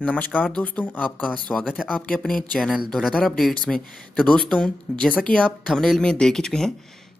नमस्कार दोस्तों, आपका स्वागत है आपके अपने चैनल धौलाधार अपडेट्स में। तो दोस्तों, जैसा कि आप थंबनेल में देख ही चुके हैं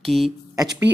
कि एच पी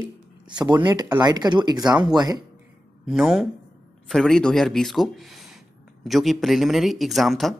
सबोर्डिनेट अलाइड का जो एग्ज़ाम हुआ है 9 फरवरी 2020 को, जो कि प्रिलिमिनरी एग्ज़ाम था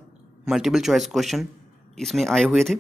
मल्टीपल चॉइस क्वेश्चन इसमें आए हुए थे।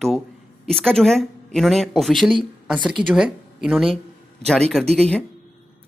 तो इसका जो है, इन्होंने ऑफिशियली आंसर की जो है, इन्होंने जारी कर दी गई है।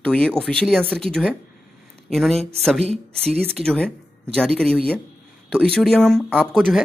तो ये ऑफिशियली आंसर की जो है, इन्होंने सभी सीरीज़ की जो है जारी करी हुई है। तो इस वीडियो में हम आपको जो है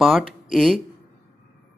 पार्ट ए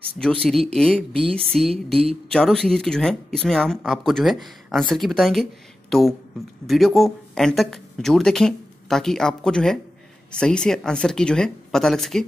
जो series A B C D चारों सीरीज़ के जो हैं, इसमें हम आपको जो है आंसर की बताएँगे। तो वीडियो को एंड तक ज़रूर देखें ताकि आपको जो है सही से आंसर की जो है पता लग सके।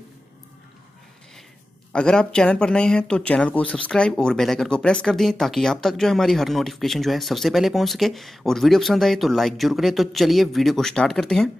अगर आप चैनल पर नए हैं तो चैनल को सब्सक्राइब और बेल आइकन को प्रेस कर दें, ताकि आप तक जो है हमारी हर नोटिफिकेशन जो है, सबसे पहले पहुँच सके। और वीडियो पसंद आए तो लाइक ज़रूर करें। तो चलिए वीडियो को स्टार्ट करते हैं।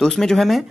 तो उसमें जो है, मैं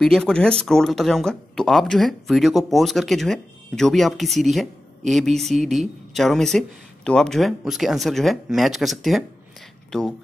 पीडीएफ को जो है, स्क्रॉल करता जाऊँगा। तो आप जो है, वीडियो को पॉज करके जो है, जो भी आपकी सीरी है ए बी सी डी चारों में से तो आप जो है, उसके आंसर जो है, मैच कर सकते हैं। तो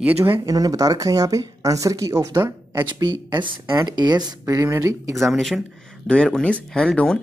ये जो है, इन्होंने बता रखा है यहाँ पे, answer key of the H P S and A S preliminary examination दो हज़ार उन्नीस हेल्ड ऑन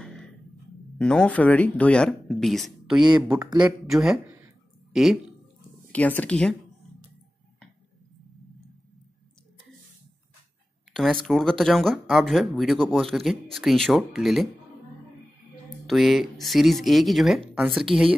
नौ फरवरी दो हज़ार बीस। तो ये बुकलेट जो है ए की आंसर की है। तो मैं स्क्रॉल करता जाऊँगा। आप जो है वीडियो को पॉज करके स्क्रीनशॉट ले लें। तो ये सीरीज़ ए की जो है आंसर की है ये।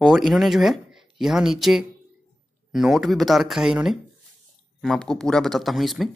और इन्होंने जो है यहाँ नीचे नोट भी बता रखा है इन्होंने। मैं आपको पूरा बताता हूँ इसमें।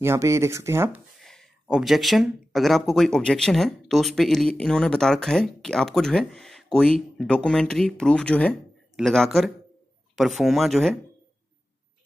यहाँ पे देख सकते हैं आप। ऑब्जेक्शन अगर आपको कोई ऑब्जेक्शन है तो उस पर इन्होंने बता रखा है कि आपको जो है कोई डॉक्यूमेंट्री प्रूफ जो है लगाकर परफॉर्मा जो है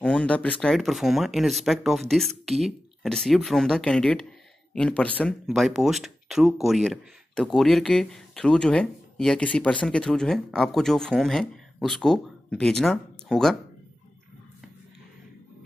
on the prescribed proforma in respect of this key received from the candidate in person by post through courier तो कोरियर के थ्रू जो है या किसी पर्सन के थ्रू जो है, आपको जो फॉर्म है, उसको भेजना होगा।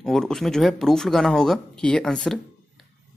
और उसमें जो है प्रूफ लगाना होगा कि ये आंसर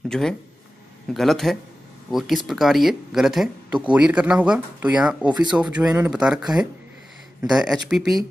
जो है, गलत है और किस प्रकार ये गलत है। तो कोरियर करना होगा। तो यहाँ ऑफ़िस ऑफ़ जो है, इन्होंने बता रखा है। The H P P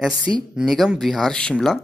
S C Nigam Vihar Shimla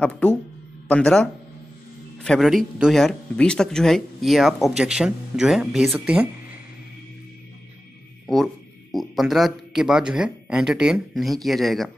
up to पंद्रह फेबररी 2020 तक जो है, ये आप ऑब्जेक्शन जो है, भेज सकते हैं। और पंद्रह के बाद जो है एंटरटेन नहीं किया जाएगा।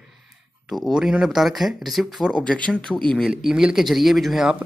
तो और इन्होंने बता रखा है receipt for objection through email email के ज़रिए भी जो है आप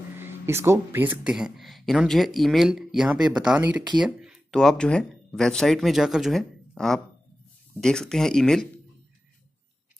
इसको भेज सकते हैं। इन्होंने जो है ईमेल यहाँ पे बता नहीं रखी है तो आप जो है वेबसाइट में जाकर जो है, आप देख सकते हैं ईमेल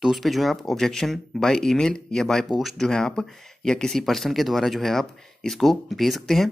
तो उस पर जो है आप ऑब्जेक्शन बाय ईमेल या बाय पोस्ट जो है आप, या किसी पर्सन के द्वारा जो है आप इसको भेज सकते हैं।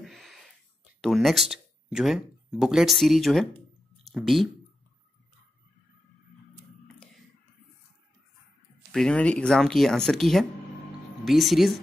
तो नेक्स्ट जो है बुकलेट सीरीज़ जो है बी प्रिलिमिनरी एग्ज़ाम की ये आंसर की है। बी सीरीज़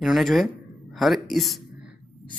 इन्होंने जो है हर इस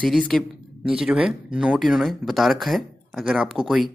सीरीज़ के नीचे जो है नोट इन्होंने बता रखा है। अगर आपको कोई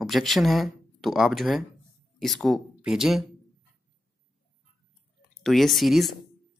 ऑब्जेक्शन है तो आप जो है, इसको भेजें। तो ये सीरीज़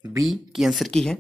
बी की आंसर की है।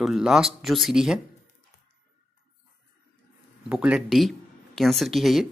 तो लास्ट जो सीरी है बुकलेट डी के आंसर की है ये।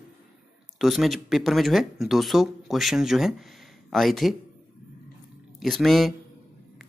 तो इसमें पेपर में जो है 200 क्वेश्चन जो हैं, आए थे। इसमें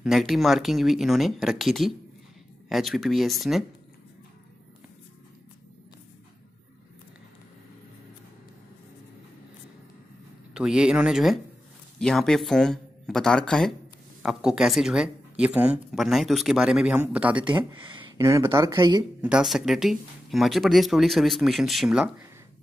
नेगेटिव मार्किंग भी इन्होंने रखी थी एच पी पी एस ने। तो ये इन्होंने जो है, यहाँ पे फॉर्म बता रखा है। आपको कैसे जो है, ये फॉर्म भरना है तो उसके बारे में भी हम बता देते हैं। इन्होंने बता रखा है ये, the secretary, Himachal Pradesh public service commission, Shimla.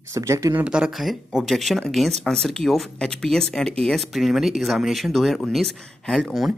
Subject इन्होंने बता रखा है objection against answer key of H P S and A S preliminary examination दो हज़ार उन्नीस हेल्ड ऑन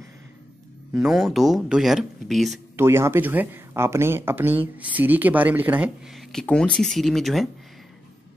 नौ दो दो हज़ार बीस। तो यहाँ पे जो है, आपने अपनी सीरी के बारे में लिखना है कि कौन सी सीरी में जो है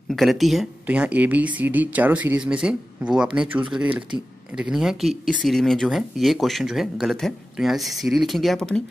गलती है। तो यहाँ ए बी सी डी चारों सीरीज़ में से वो आपने चूज़ करके लिखती, लिखनी है कि इस सीरीज़ में जो है, ये क्वेश्चन जो है गलत है। तो यहाँ सीरी लिखेंगे आप अपनी।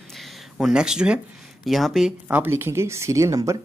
और नेक्स्ट जो है यहाँ पे आप लिखेंगे सीरियल नंबर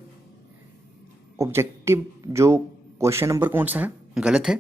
ऑब्जेक्टिव जो क्वेश्चन नंबर कौन सा है, गलत है,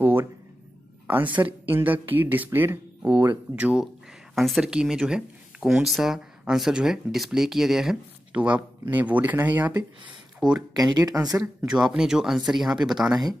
और answer in the key displayed और जो आंसर की में जो है, कौन सा आंसर जो है डिस्प्ले किया गया है तो आपने वो लिखना है यहाँ पे, और कैंडिडेट आंसर जो आपने जो आंसर यहाँ पे बताना है,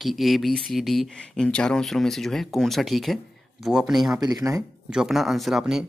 कि ए बी सी डी इन चारों आंसरों में से जो है, कौन सा ठीक है, वो आपने यहाँ पे लिखना है, जो अपना आंसर आपने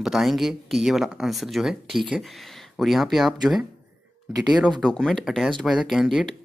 बताएँगे कि ये वाला आंसर जो है ठीक है। और यहाँ पे आप जो है detail of document attached by the candidate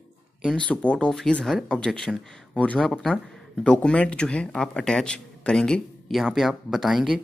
in support of his her objection और जो है आप अपना डॉक्यूमेंट जो है आप अटैच करेंगे। यहाँ पे आप बताएँगे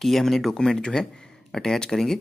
कि ये हमने डॉक्यूमेंट जो है अटैच करेंगे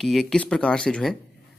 कि ये किस प्रकार से जो है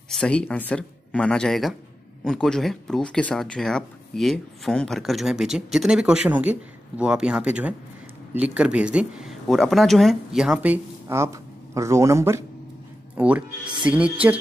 सही आंसर माना जाएगा। उनको जो है प्रूफ के साथ जो है आप ये फॉर्म भरकर जो है भेजें। जितने भी क्वेश्चन होंगे, वो आप यहाँ पे जो है लिख कर भेज दें। और अपना जो है, यहाँ पे आप रो नंबर और सिग्नेचर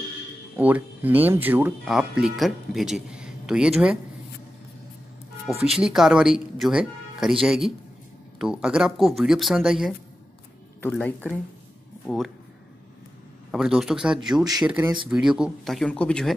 और नेम ज़रूर आप लिख कर भेजें। तो ये जो है ऑफिशियली कार्रवाई जो है करी जाएगी। तो अगर आपको वीडियो पसंद आई है तो लाइक करें और अपने दोस्तों के साथ ज़रूर शेयर करें इस वीडियो को, ताकि उनको भी जो है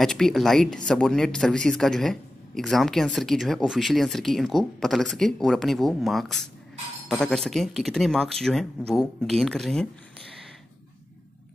H P allied subordinate services का जो है एग्ज़ाम के आंसर की जो है ऑफिशियली आंसर की इनको पता लग सके और अपने वो मार्क्स पता कर सकें कि कितने मार्क्स जो हैं वो गेन कर रहे हैं।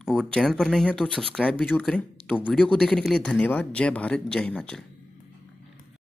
और चैनल पर नहीं हैं तो सब्सक्राइब भी ज़रूर करें। तो वीडियो को देखने के लिए धन्यवाद। जय भारत, जय हिमाचल।